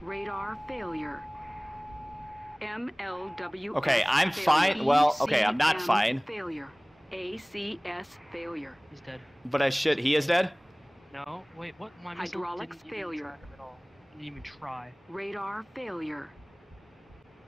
Radar failure. MLW. Okay, I'm fine- well, okay, I'm not fine. Failure. ACS failure. He's dead. But I should. He is dead. No, wait, what? My Hydraulics didn't failure. track him at all. Didn't even try. Radar failure.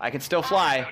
I can still fly.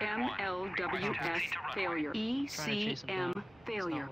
MLWS failure. Trying to chase him down. ECM failure.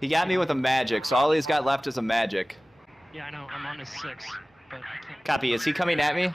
He got me with a magic, so all he's got left is a magic. Yeah, I know. I'm on his six, but I can't. Copy. Is he coming at me?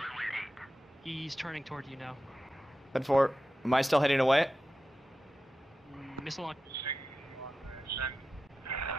He's turning toward you now. Head for. Am I still heading away? Mm, Missile on.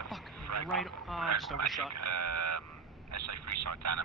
Fuck. Right. Uh, just overshot. Um, SA3 site down.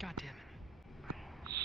God damn it.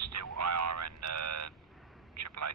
Still IR and uh, AAA.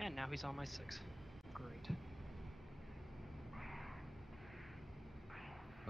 And now he's on my six. Great.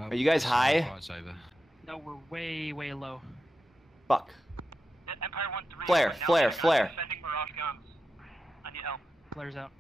Are you guys high? Flight's over. No, we're way, way low. Fuck. Empire 1-3. Flare, right flare, guys, flare. Sending barrage guns. I need help. Flares out.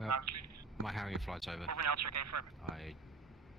Uh, my Harrier flight's over. Moving out, check A firm. I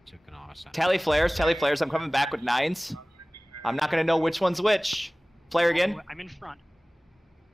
took an RSM. Tally flares. Tally flares. I'm coming back with nines. I'm not gonna know which one's which. Flare again. Oh, I'm in front.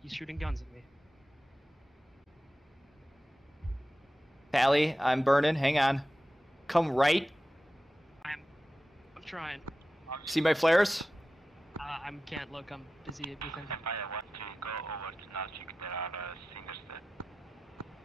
He's shooting guns at me. Tally. I'm burning. Hang on. Come right. Trying. See my flares? Uh, I can't look. I'm busy with him. Empire 1-2, go over to Nalchik. There are singers there.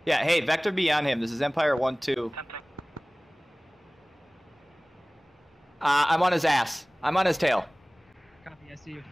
Yeah. Hey, vector be on him. This is Empire One Two. Uh, I'm on his ass. I'm on his tail. Copy. I see you.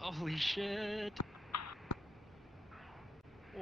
Holy shit!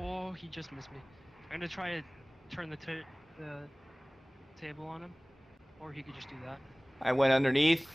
Oh, he just missed me. I'm gonna try to turn the the table on him, or he could just do that. I went underneath.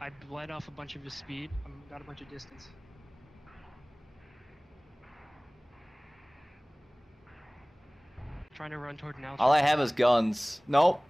I bled off a bunch of his speed. I got a bunch of distance. Trying to run toward now. All I have is guns. Nope.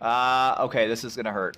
Uh, okay, this is gonna hurt.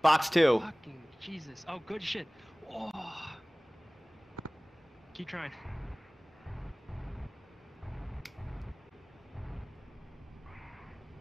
Box two. Fucking Jesus. Oh, good shit. Oh. Keep trying.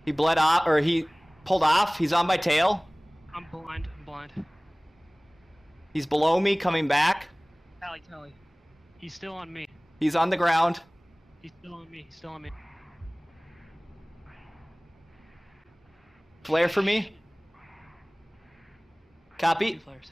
He bled off, or he pulled off. He's on my tail. I'm blind. I'm blind. He's below me, coming back. Tally, tally. He's still on me. He's on the ground. He's still on me. He's still on me. Flare for me. Two Copy. flares.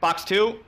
Box two.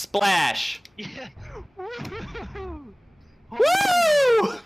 Splash. Yeah. Woo! Woo!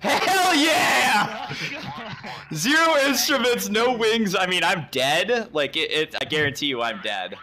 Hell yeah! Zero instruments, no wings. I mean, I'm dead. Like it, it I guarantee you, I'm dead.